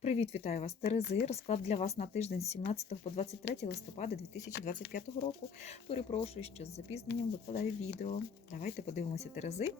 Привіт, вітаю вас, Терези. Розклад для вас на тиждень з 17 по 23 листопада 2025 року. Перепрошую, що з запізненням викладаю відео. Давайте подивимося Терези.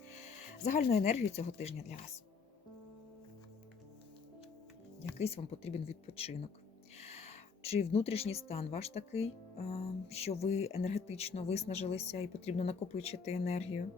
Загальну енергію цього тижня для вас. Якийсь вам потрібен відпочинок. Чи внутрішній стан ваш такий, е, що ви енергетично виснажилися і потрібно накопичити енергію?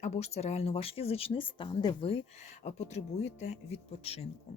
Або ж це реально ваш фізичний стан, де ви потребуєте відпочинку.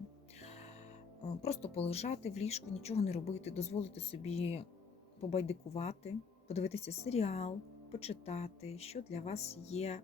Е, Просто полежати в ліжку, нічого не робити, дозволити собі побайдикувати, подивитися серіал, почитати, що для вас є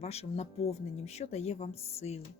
вашим наповненням, що дає вам сили.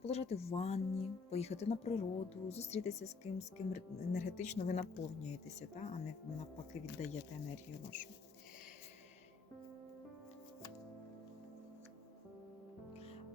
Полежати в ванні, поїхати на природу, зустрітися з ким, з ким енергетично ви наповнюєтеся, та? а не навпаки віддаєте енергію вашу.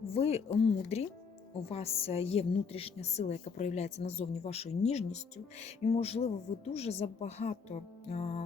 Ви мудрі, у вас є внутрішня сила, яка проявляється назовні вашою ніжністю, і, можливо, ви дуже забагато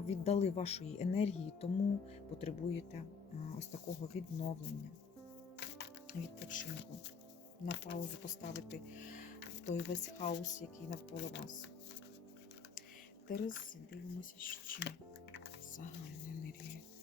віддали вашої енергії, тому потребуєте ось такого відновлення, відпочинку. На паузу поставити той весь хаос, який навколо вас. Терези, дивимося ще загальну енергію тижня.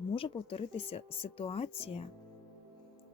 Може повторитися ситуація,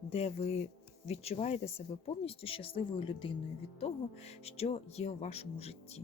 де ви відчуваєте себе повністю щасливою людиною від того, що є у вашому житті.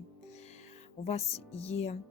У вас є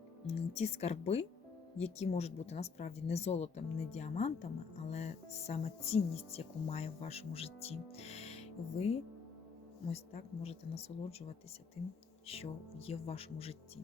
ті скарби, які можуть бути насправді не золотом, не діамантами, але саме цінність, яку має в вашому житті. Ви ось так можете насолоджуватися тим, що є в вашому житті.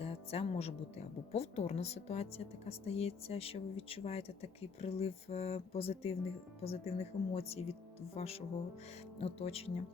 Е, Це може бути або повторна ситуація, така стається, що ви відчуваєте такий прилив е, позитивних, позитивних емоцій від вашого оточення.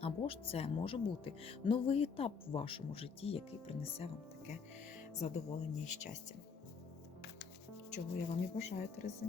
Або ж це може бути новий етап в вашому житті, який принесе вам таке задоволення і щастя. Чого я вам і бажаю, Терези.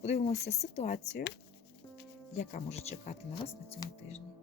Подивимося ситуацію, яка може чекати на вас на цьому тижні.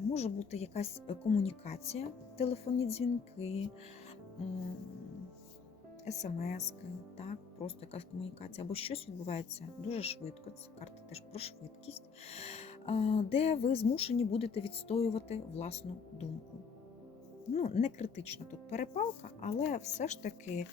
Може бути якась комунікація, телефонні дзвінки, смс, так, просто якась комунікація, або щось відбувається дуже швидко. Це карта теж про швидкість, де ви змушені будете відстоювати власну думку. Ну, не критична тут перепалка, але все ж таки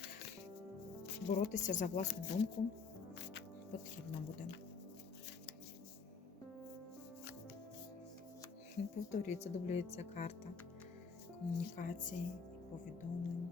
боротися за власну думку потрібно буде. Повторюється, дублюється карта комунікації, повідомлень.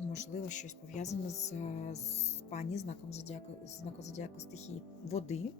Можливо, щось пов'язане з, з пані знаком зодіаку, знаком зодіаку стихії води,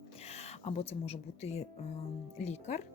або це може бути е, лікар,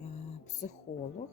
е, психолог.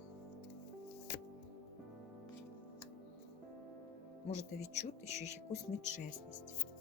Можете відчути, що якусь нечесність.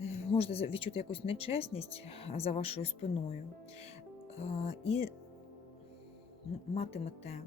Можете відчути якусь нечесність за вашою спиною і матимете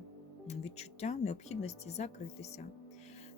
відчуття необхідності закритися,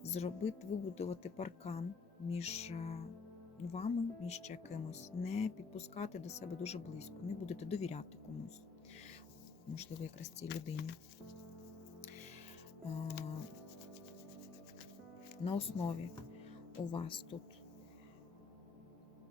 зробити, вибудувати паркан між вами і ще кимось, не підпускати до себе дуже близько, не будете довіряти комусь, можливо, якраз цій людині. На основі у вас тут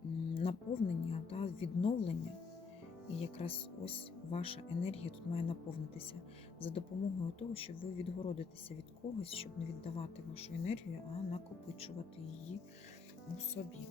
наповнення, да, відновлення. І якраз ось ваша енергія тут має наповнитися за допомогою того, щоб ви відгородитеся від когось, щоб не віддавати вашу енергію, а накопичувати її у собі.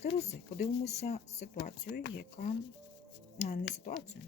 Терези, подивимося ситуацію, яка не ситуацію,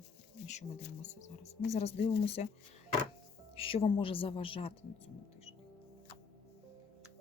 що ми дивимося зараз. Ми зараз дивимося, що вам може заважати на цьому тижні.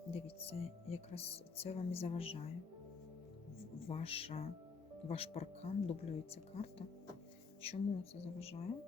Дивіться, якраз це вам і заважає ваша, ваш паркан, дублюється карта. Чому це заважає?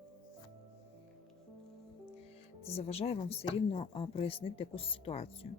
Це заважає вам все рівно прояснити якусь ситуацію.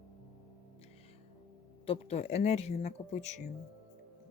Тобто енергію накопичуємо,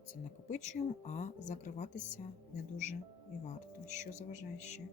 це накопичуємо, а закриватися не дуже і варто. Що заважає ще?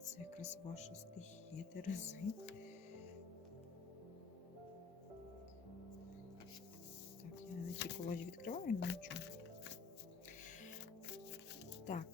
Це якраз ваша стихія, Терези. На цій колоді відкриваю, нічого. Так.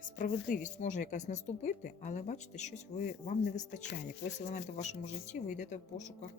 Справедливість може якась наступити, але бачите, щось ви, вам не вистачає. Якогось елементу в вашому житті ви йдете в пошуках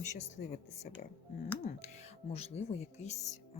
ощасливити себе. М, Можливо, якийсь а,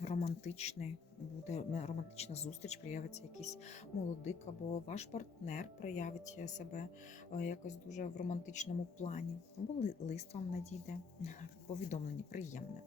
романтичний буде романтична зустріч, проявиться якийсь молодик, або ваш партнер проявить себе е, якось дуже в романтичному плані. Або лист вам надійде, повідомлення приємне.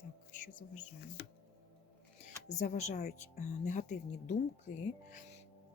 Так, що заважає? Заважають е, негативні думки,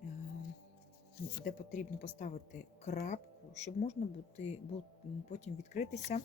е, де потрібно поставити крапку, щоб можна бути, бу- потім відкритися,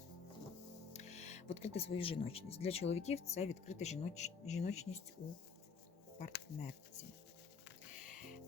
відкрити свою жіночність. Для чоловіків це відкрити жіноч, жіночність у партнерці.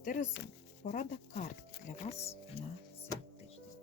Терези, порада карт для вас на цей тиждень.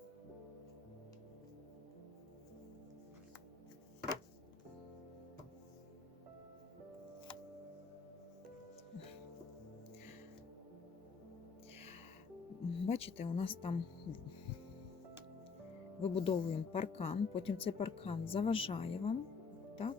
Бачите, у нас там вибудовуємо паркан, потім цей паркан заважає вам, так?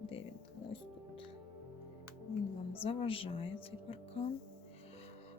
Де він? Ось тут. Він вам заважає цей паркан.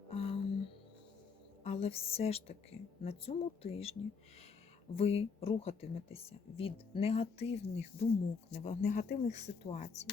Ам, Але все ж таки на цьому тижні ви рухатиметеся від негативних думок, негативних ситуацій,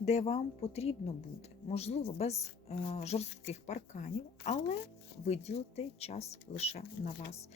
де вам потрібно буде, можливо, без е, жорстких парканів, але виділити час лише на вас,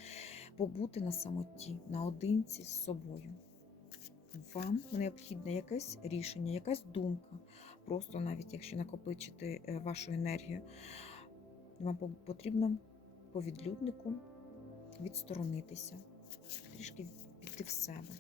побути на самоті, наодинці з собою. Вам необхідне якесь рішення, якась думка, просто навіть якщо накопичити е, вашу енергію, вам потрібно по відлюднику відсторонитися, трішки піти в себе.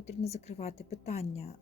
Потрібно закривати питання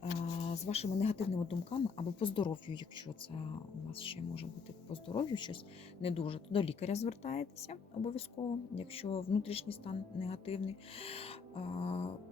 з вашими негативними думками або по здоров'ю, якщо це у вас ще може бути по здоров'ю щось не дуже, то до лікаря звертаєтеся обов'язково, якщо внутрішній стан негативний.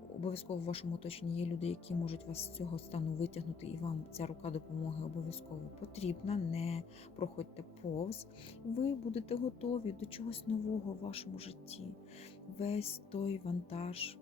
Обов'язково в вашому оточенні є люди, які можуть вас з цього стану витягнути, і вам ця рука допомоги обов'язково потрібна. Не проходьте повз. Ви будете готові до чогось нового в вашому житті. Весь той вантаж,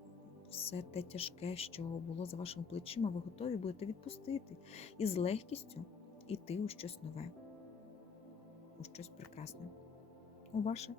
все те тяжке, що було за вашими плечима, ви готові будете відпустити і з легкістю йти у щось нове, у щось прекрасне, у ваше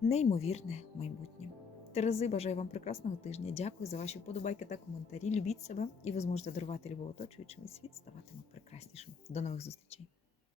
неймовірне майбутнє. Терези, бажаю вам прекрасного тижня. Дякую за ваші вподобайки та коментарі. Любіть себе, і ви зможете дарувати любов оточуючим, і світ ставатиме прекраснішим. До нових зустрічей!